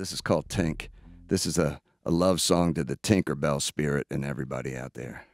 this is called Tink. This is a, a love song to the Tinkerbell spirit and everybody out there.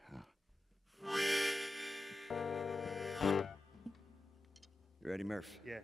You ready, Murph? Yeah.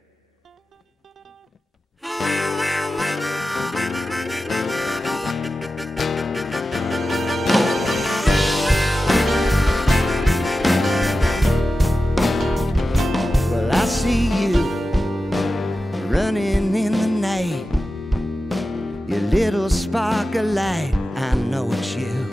Little spark of light, I know it's you.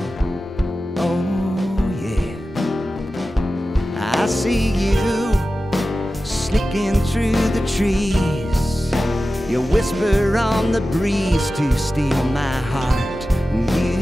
Oh, yeah. I see you sneaking through the trees. You whisper on the breeze to steal my heart. You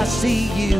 I see you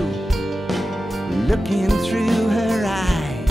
looking through her eyes.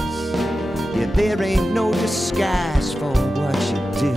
Yeah, there ain't no disguise for what you do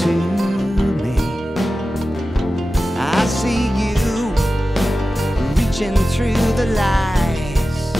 to me. I see you reaching through the lies.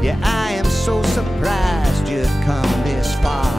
Yeah, I am so surprised you've come this far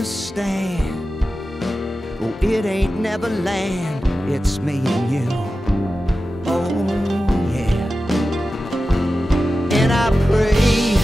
understand. Oh, it ain't Neverland, it's me and you. Oh, yeah. And I pray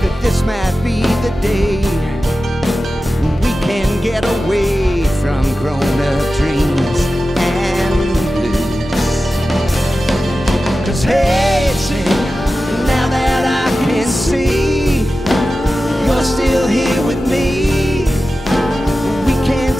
that this might be the day we can get away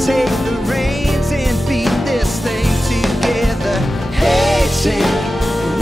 take the reins and beat this thing together. Hey, Tim,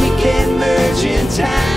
we can merge in time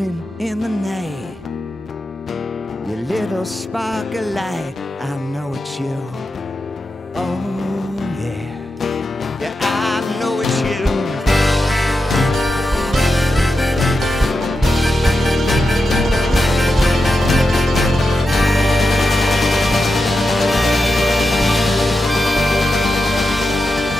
in the night. Your little spark of light, I know it's you.